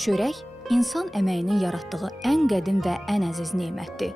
Çörək insan əməyinin yaratdığı ən qədim və ən əziz nemətdir.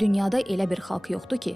Dünyada elə bir xalq yoxdur ki,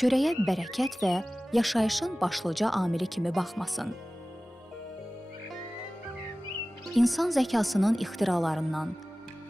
çörəyə bərəkət və yaşayışın başlıca amili kimi baxmasın. İnsan zəkasının ixtiralarından,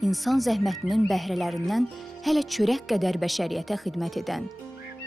insan zəhmətinin bəhrələrindən hələ çörək qədər bəşəriyyətə xidmət edən,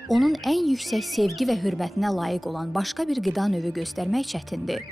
onun ən yüksək sevgi və hörmətinə layiq olan başqa bir qida növü göstərmək çətindir.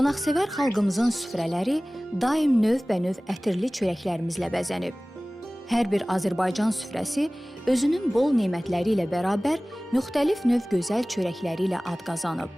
Qonaqsevər xalqımızın süfrələri daim növbənöv ətirli çörəklərimizlə bəzənib. Hər bir Azərbaycan süfrəsi özünün bol nemətləri ilə bərabər müxtəlif növ gözəl çörəkləri ilə ad qazanıb.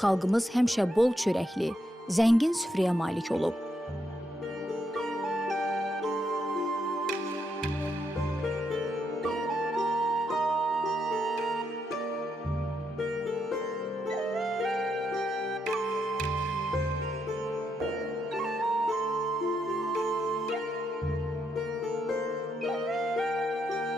Xalqımız həmişə bol çörəkli, zəngin süfrəyə malik olub.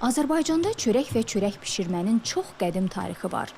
Azərbaycanda çörək və çörək bişirmənin çox qədim tarixi var.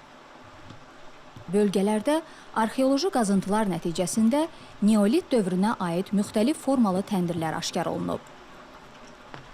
Bölgələrdə arxeoloji qazıntılar nəticəsində neolit dövrünə aid müxtəlif formalı təndirlər aşkar olunub.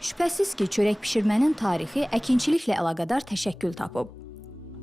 Şübhəsiz ki, çörək bişirmənin tarixi əkinçiliklə əlaqədar təşəkkül tapıb.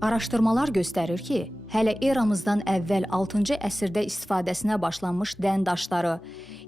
Araşdırmalar göstərir ki, hələ eramızdan əvvəl 6-cı əsrdə istifadəsinə başlanmış dən daşları,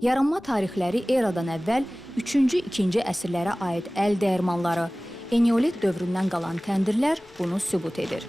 yaranma tarixləri eradan əvvəl 3-cü, 2-ci əsrlərə aid əl dəyirmanları, eneolit dövründən qalan təndirlər bunu sübut edir.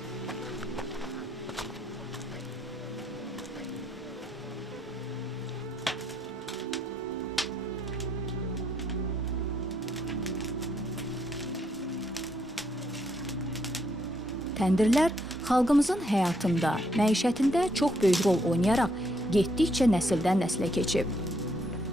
Təndirlər xalqımızın həyatında, məişətində çox böyük rol oynayaraq getdikcə nəsildən nəslə keçib.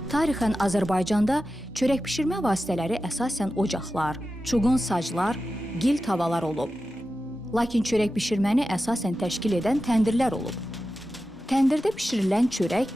Tarixən Azərbaycanda çörək bişirmə vasitələri əsasən ocaqlar, çuğun saclar, gil tavalar olub. Lakin çörək bişirməni əsasən təşkil edən təndirlər olub. Təndirdə bişirilən çörək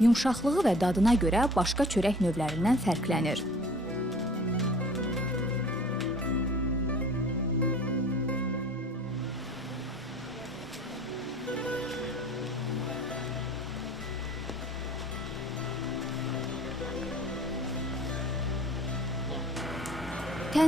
yumşaqlığı və dadına görə başqa çörək növlərindən fərqlənir.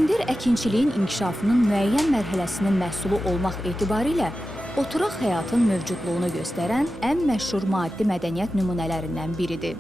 Təndir əkinçiliyin inkişafının müəyyən mərhələsinin məhsulu olmaq etibarilə oturaq həyatın mövcudluğunu göstərən ən məşhur maddi mədəniyyət nümunələrindən biridir.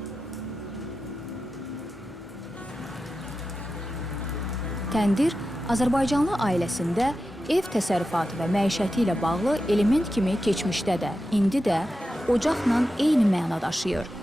Təndir Azərbaycanlı ailəsində ev təsərrüfatı və məişəti ilə bağlı element kimi keçmişdə də, indi də ocaqla eyni məna daşıyır.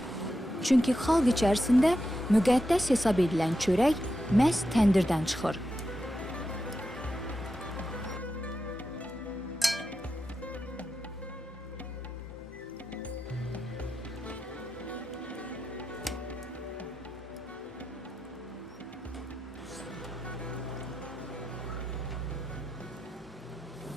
Çünki xalq içərisində müqəddəs hesab edilən çörək məhz təndirdən çıxır.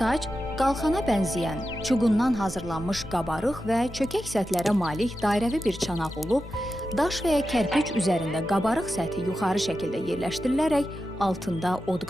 Saç qalxana bənzəyən, çuğundan hazırlanmış qabarıq və çökək səthlərə malik dairəvi bir çanaq olub, daş və ya kərpic üzərində qabarıq səthi yuxarı şəkildə yerləşdirilərək altında od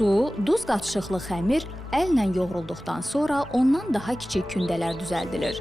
su, duz qatışıqlı xəmir əllə yoğrulduqdan sonra ondan daha kiçik kündələr düzəldilir.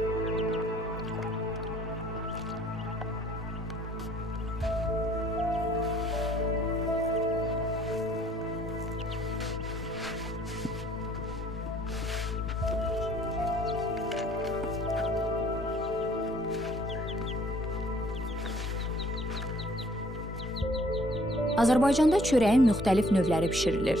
Azərbaycanda çörəyin müxtəlif növləri bişirilir.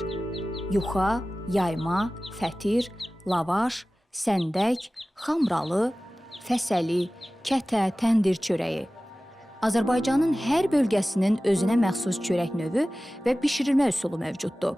Yuxa, yayma, fətir, lavaş, səndək, xamralı, fəsəli, kətə, təndir çörəyi. Azərbaycanın hər bölgəsinin özünə məxsus çörək növü və bişirilmə üsulu mövcuddur.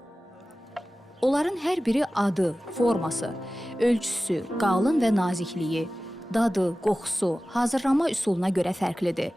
Onların hər biri adı, forması, ölçüsü, qalın və nazikliyi, dadı, qoxusu, hazırlanma üsuluna görə fərqlidir.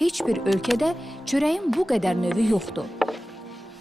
Heç bir ölkədə çörəyin bu qədər növü yoxdur.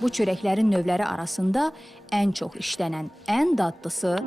Bu çörəklərin növləri arasında ən çox işlənən, ən dadlısı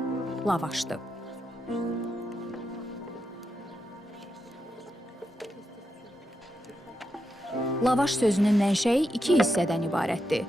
lavaşdır. Lavaş sözünün mənşəyi iki hissədən ibarətdir.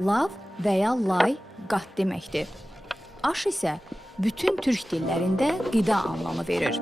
Lav və ya lay qat deməkdir. Aş isə bütün türk dillərində qida anlamı verir.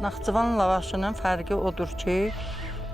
Naxçıvan lavaşının fərqi odur ki,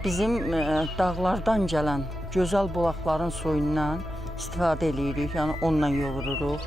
bizim e, dağlardan gələn gözəl bulaqların suyundan istifadə eləyirik, yəni onunla yoğururuq.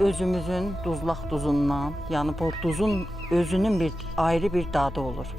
Özümüzün duzlaq duzundan, yəni bu duzun özünün bir ayrı bir dadı olur.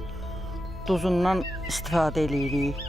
Duzundan istifadə eləyirik.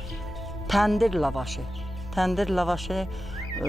Təndir lavaşı. Təndir lavaşı e,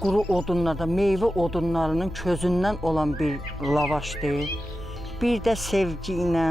quru odunlardan, meyvə odunlarının közündən olan bir lavaşdır. Bir də sevgi ilə,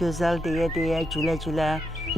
gözəl deyə-deyə, gülə-gülə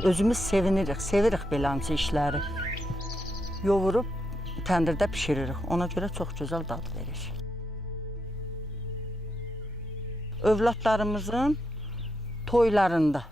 özümüz sevinirik, sevirik beləncə işləri. Yoğurub təndirdə bişiririk. Ona görə çox gözəl dad verir. Övladlarımızın toylarında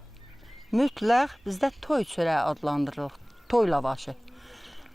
mütləq bizdə toy çörəyi adlandırırıq. Toy lavaşı.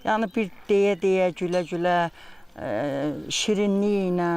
Yəni bir deyə-deyə, gülə-gülə, şirinliyi ilə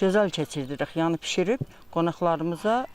gözəl keçirdirik. Yəni bişirib qonaqlarımıza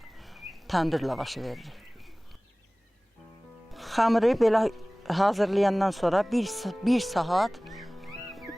təndir lavaşı veririk. Xəmiri belə hazırlayandan sonra bir, sa- bir saat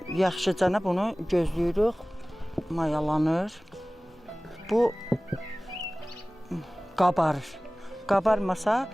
yaxşıcana bunu gözləyirik, mayalanır. Bu qabarır. Qabarmasa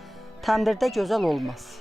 təndirdə gözəl olmaz.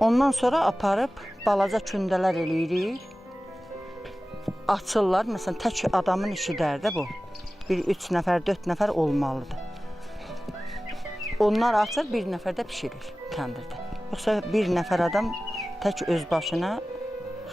Ondan sonra aparıb balaca kündələr eləyirik. Açırlar. Məsələn, tək adamın işidir də bu. Bir 3 nəfər, 4 nəfər olmalıdır. Onlar açır, bir nəfər də bişirir təndirdə. Yoxsa bir nəfər adam tək öz başına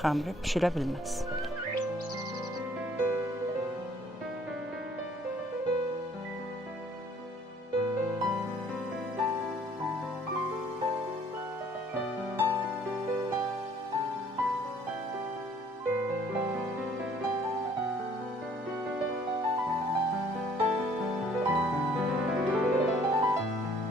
xəmiri bişirə bilməz.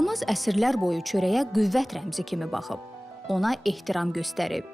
Xalqımız əsrlər boyu çörəyə qüvvət rəmzi kimi baxıb, ona ehtiram göstərib.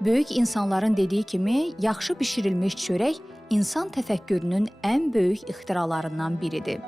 Böyük insanların dediyi kimi, yaxşı bişirilmiş çörək insan təfəkkürünün ən böyük ixtiralarından biridir.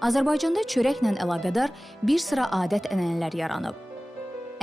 Azərbaycanda çörəklə əlaqədar bir sıra adət-ənənələr yaranıb.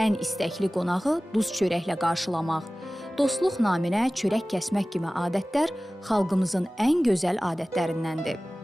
Ən istəkli qonağı duz çörəklə qarşılamaq, dostluq naminə çörək kəsmək kimi adətlər xalqımızın ən gözəl adətlərindəndir.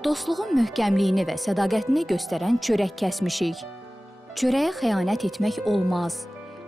Dostluğun möhkəmliyini və sədaqətini göstərən çörək kəsmişik. Çörəyə xəyanət etmək olmaz.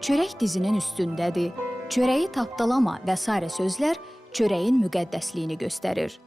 Çörək dizinin üstündədir. Çörəyi tapdalama və sairə sözlər çörəyin müqəddəsliyini göstərir.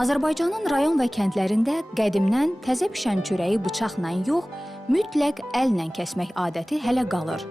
Azərbaycanın rayon və kəndlərində qədimdən təzə bişən çörəyi bıçaqla yox, mütləq əllə kəsmək adəti hələ qalır.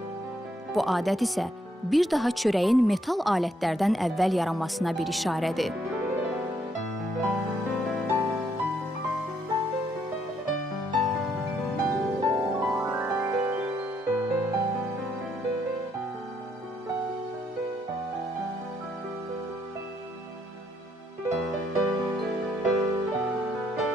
Bu adət isə bir daha çörəyin metal alətlərdən əvvəl yaranmasına bir işarədir.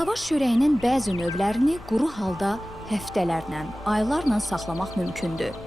Lavaş çörəyinin bəzi növlərini quru halda həftələrlə, aylarla saxlamaq mümkündür.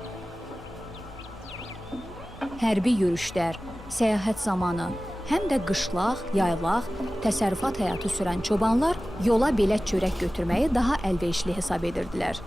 Hərbi yürüşlər, səyahət zamanı, həm də qışlaq, yaylaq, təsərrüfat həyatı sürən çobanlar yola belə çörək götürməyi daha əlverişli hesab edirdilər.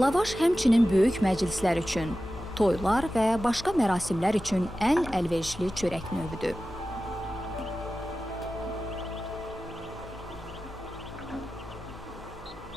Lavaş həmçinin böyük məclislər üçün, toylar və başqa mərasimlər üçün ən əlverişli çörək növüdür.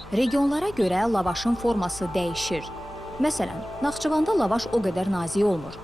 Regionlara görə lavaşın forması dəyişir. Məsələn, Naxçıvanda lavaş o qədər nazik olmur.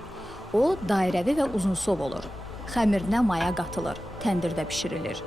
O dairəvi və uzunsov olur. xəmirinə maya qatılır, təndirdə bişirilir.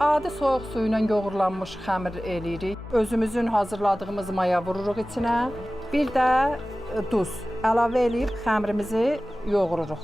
Adi soyuq su ilə yoğurlanmış xəmir eləyirik. Özümüzün hazırladığımız maya vururuq içinə. Bir də e, duz əlavə eləyib xəmirimizi yoğururuq.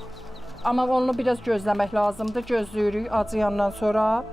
Amma onu biraz gözləmək lazımdır. Gözləyirik acıyandan sonra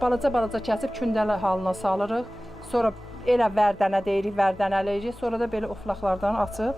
balaca-balaca kəsib kündələ halına salırıq. Sonra elə vərdənə deyirik, vərdənələyirik. Sonra da belə oflaqlardan açıb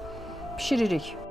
bişiririk.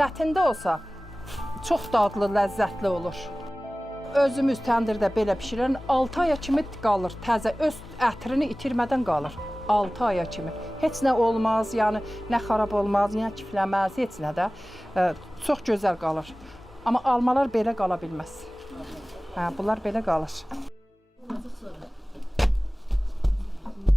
Çətində olsa çox dadlı, ləzzətli olur. Özümüz təndirdə belə bişirən 6 aya kimi qalır. Təzə öz ətrini itirmədən qalır. 6 aya kimi. Heç nə olmaz, yəni nə xarab olmaz, nə kifləməz, heç nə də. E, çox gözəl qalır. Amma almalar belə qala bilməz. Hə, bunlar belə qalır.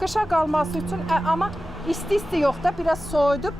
Qışa qalması üçün amma isti-isti yox da biraz soyudub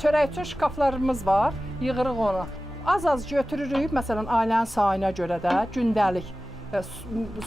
çörək üçün şkaflarımız var. Yığırıq onu. Az-az götürürük. Məsələn, ailənin sayına görə də gündəlik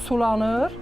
sulanır,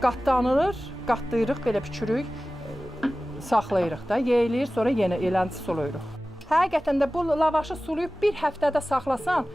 qatlanır, qatlayırıq, belə bükürük, ə, saxlayırıq da, yeyilir, sonra yenə elənci sulayırıq. Həqiqətən də bu lavaşı sulayıb bir həftədə saxlasan,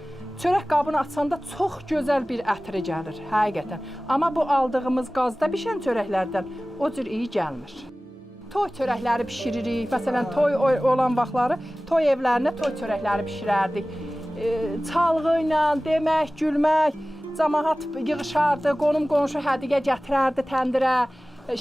çörək qabını açanda çox gözəl bir ətri gəlir, həqiqətən. Amma bu aldığımız qazda bişən çörəklərdən o cür iyi gəlmir. Toy çörəkləri bişiririk. Məsələn, toy olan vaxtları toy evlərində toy çörəkləri bişirərdik. E, çalğı ilə demək, gülmək, cəmaət yığışardı, qonum qonşu hədiyyə gətirərdi təndirə.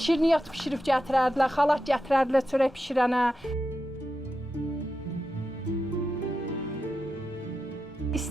Şirniyyat bişirib gətirərdilər, xalat gətirərdilər çörək bişirənə.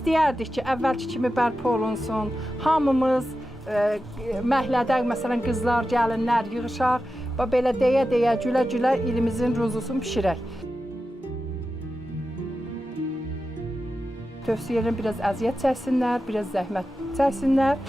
İstəyərdik ki, əvvəlki kimi bərpa olunsun. Hamımız e, məhlədə məsələn qızlar, gəlinlər yığışaq və belə deyə-deyə, gülə-gülə ilimizin ruzusunu bişirək. Tövsiyə edirəm biraz əziyyət çəksinlər, biraz zəhmət çəksinlər,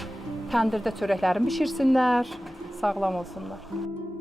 təndirdə çörəklərini bişirsinlər, sağlam olsunlar.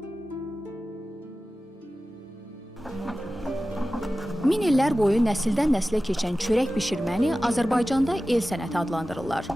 Min illər boyu nəsildən nəslə keçən çörək bişirməni Azərbaycanda el sənəti adlandırırlar.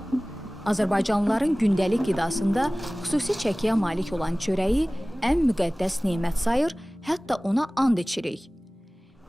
Azərbaycanlıların gündəlik qidasında xüsusi çəkiyə malik olan çörəyi ən müqəddəs nemət sayır, hətta ona and içirik.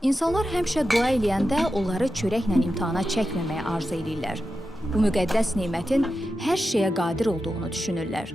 İnsanlar həmişə dua eləyəndə onları çörəklə imtahana çəkməməyə arzu edirlər. Bu müqəddəs nemətin hər şeyə qadir olduğunu düşünürlər.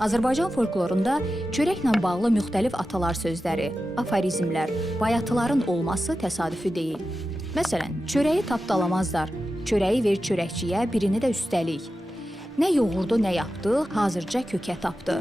Azərbaycan folklorunda çörəklə bağlı müxtəlif atalar sözləri, aforizmlər, bayatıların olması təsadüfi deyil. Məsələn, çörəyi tapdalamazlar. Çörəyi ver çörəkçiyə, birini də üstəlik. Nə yoğurdu, nə yapdı, hazırca kökə tapdı.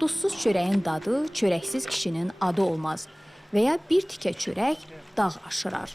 Duzsuz çörəyin dadı, çörəksiz kişinin adı olmaz və ya bir tikə çörək dağ aşırar.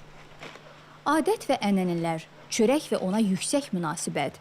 Adət və ənənələr, çörək və ona yüksək münasibət,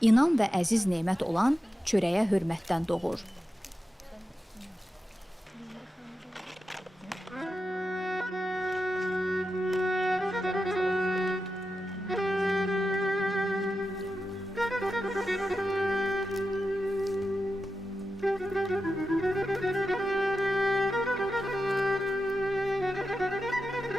inan və əziz nemət olan çörəyə hörmətdən doğur.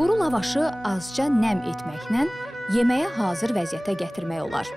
Quru lavaşı azca nəm etməklə yeməyə hazır vəziyyətə gətirmək olar.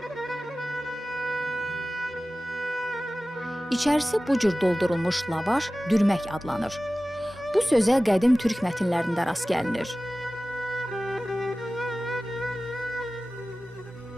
İçərisi bu cür doldurulmuş lavaş dürmək adlanır. Bu sözə qədim türk mətnlərində rast gəlinir.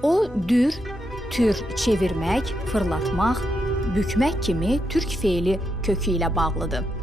O dür, tür, çevirmək, fırlatmaq, bükmək kimi türk feili kökü ilə bağlıdır.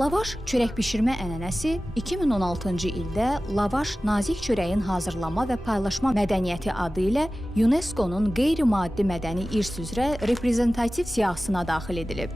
Lavaş çörək bişirmə ənənəsi 2016-cı ildə lavaş nazik çörəyin hazırlama və paylaşma mədəniyyəti adı ilə UNESCO-nun qeyri-maddi mədəni irs üzrə reprezentativ siyahısına daxil edilib.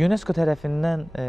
UNESCO tərəfindən e,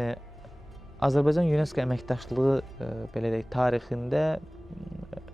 Azərbaycan UNESCO əməkdaşlığı e, belə deyək tarixində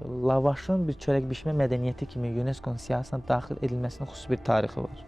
lavaşın bir çörək bişirmə mədəniyyəti kimi UNESCO-nun siyahısına daxil edilməsinin xüsusi bir tarixi var.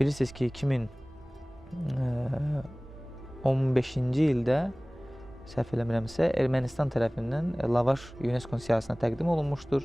Bilirsiniz ki, 2015-ci ildə səhv eləmirəmsə Ermənistan tərəfindən e, lavaş UNESCO-nun siyahısına təqdim olunmuşdur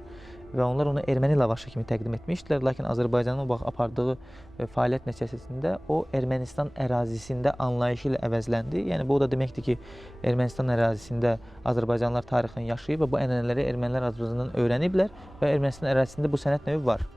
və onlar onu erməni lavaşı kimi təqdim etmişdilər. Lakin Azərbaycanın vaxt apardığı e, fəaliyyət nəticəsində o Ermənistan ərazisində anlayışı ilə əvəzləndi. Yəni bu da deməkdir ki, Ermənistan ərazisində Azərbaycanlılar tarixən yaşayıb və bu ənənələri ermənilər Azərbaycandan öyrəniblər və Ermənistan ərazisində bu sənət növü var.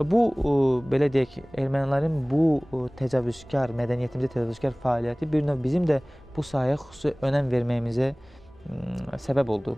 Bu ə, belə deyək, ermənilərin bu ə, təcavüzkar, mədəniyyətimizə təcavüzkar fəaliyyəti bir növ bizim də bu sahəyə xüsusi önəm verməyimizə səbəb oldu.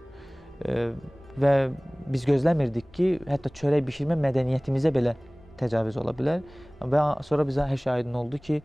Və biz gözləmirdik ki, hətta çörək bişirmə mədəniyyətimizə belə təcavüz ola bilər və sonra bizə hər şey aydın oldu ki,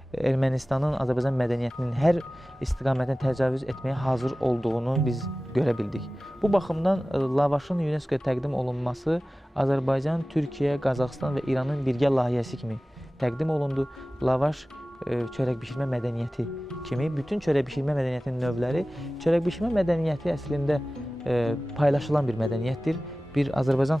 Ermənistanın Azərbaycan mədəniyyətinin hər istiqamətdən təcavüz etməyə hazır olduğunu biz görə bildik. Bu baxımdan ə, lavaşın UNESCO-ya təqdim olunması Azərbaycan, Türkiyə, Qazaxıstan və İranın birgə layihəsi kimi təqdim olundu. Lavaş çörək bişirmə mədəniyyəti kimi bütün çörək bişirmə mədəniyyətinin növləri çörək bişirmə mədəniyyəti əslində ə, paylaşılan bir mədəniyyətdir. Bir Azərbaycan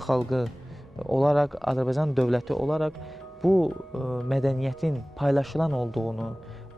xalqı olaraq, Azərbaycan dövləti olaraq bu ə, mədəniyyətin paylaşılan olduğunu,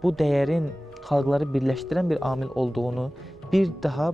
bu dəyərin xalqları birləşdirən bir amil olduğunu bir daha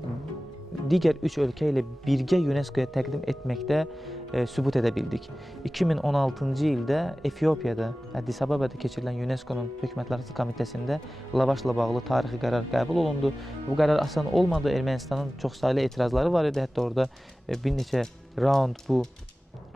digər üç ölkə ilə birgə UNESCO-ya təqdim etməkdə e, sübut edə bildik. 2016-cı ildə Efiopiyada, Addis Ababada keçirilən UNESCO-nun hökumətlərarası komitəsində lavaşla bağlı tarixi qərar qəbul olundu. Bu qərar asan olmadı. Ermənistanın çoxsaylı etirazları var idi. Hətta orada e, bir neçə raund bu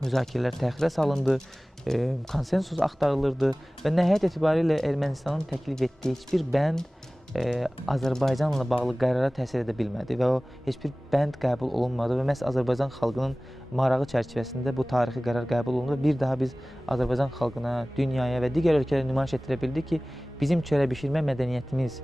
müzakirələr təxirə salındı, e, konsensus axtarılırdı və nəhayət etibarilə Ermənistanın təklif etdiyi heç bir bənd Azərbaycanla bağlı qərara təsir edə bilmədi və o heç bir bənd qəbul olunmadı və məhz Azərbaycan xalqının marağı çərçivəsində bu tarixi qərar qəbul olundu və bir daha biz Azərbaycan xalqına, dünyaya və digər ölkələrə nümayiş etdirə bildik ki, bizim çörək bişirmə mədəniyyətimiz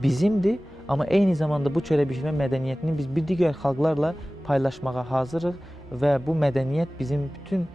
bizimdir, amma eyni zamanda bu çörək bişirmə mədəniyyətini biz bir digər xalqlarla paylaşmağa hazırıq və bu mədəniyyət bizim bütün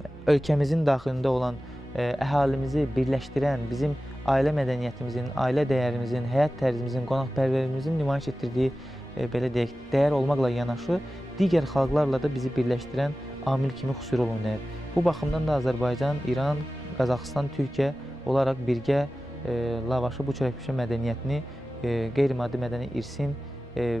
ölkəmizin daxilində olan əhalimizi birləşdirən, bizim ailə mədəniyyətimizin, ailə dəyərimizin, həyat tərzimizin, qonaqpərvərliyimizin nümayiş etdirdiyi e, belə deyək, dəyər olmaqla yanaşı digər xalqlarla da bizi birləşdirən amil kimi xüsusi rol oynayır. Bu baxımdan da Azərbaycan, İran, Qazaxıstan, Türkiyə olaraq birgə e, lavaşı bu çörək bişirmə mədəniyyətini e, qeyri-maddi mədəni irsin e,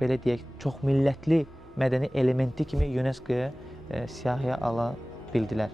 belə deyək, çox millətli mədəni elementi kimi UNESCO-ya e, siyahıya ala bildilər.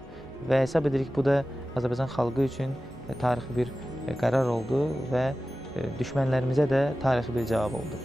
Və hesab edirik bu da Azərbaycan xalqı üçün tarixi bir e, qərar oldu və e, düşmənlərimizə də tarixi bir cavab oldu.